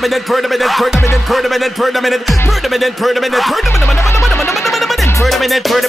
permanent, permanent, permanent, permanent, permanent, permanent, permanent, permanent, permanent, permanent, permanent,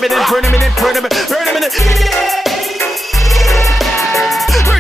permanent, permanent.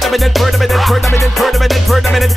Permanent, permanent, permanent, permanent, permanent.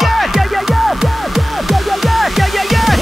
Yeah, yeah, yeah, yeah, yeah, yeah, yeah, yeah, yeah, yeah.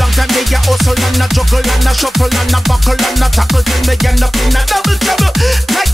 Long time me a hustle and a juggle and a shuffle and a buckle and a tackle till me end up in a double trouble. Like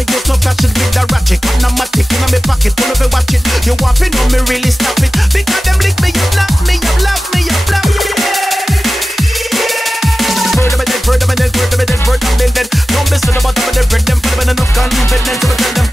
me get up, catch with the ratchet. And I'm a tick in my pocket, wanna be watch it. You want to know me really stop it? Because them lick me up, knock me love me up, love me Word in enough confidence to them.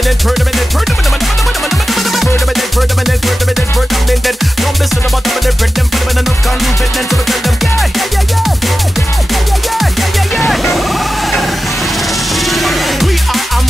It,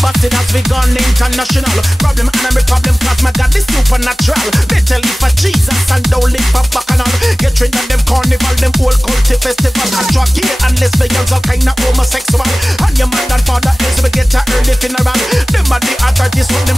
are ambassadors, we gone international. Problem and problem cause my God is supernatural. Better live for Jesus and don't live for bacchanal. Get rid of them carnival, them old culty festival. Attract gay and lesbians, all kind of homosexual. And your mother and father is we get a early funeral. Them are the authorities, put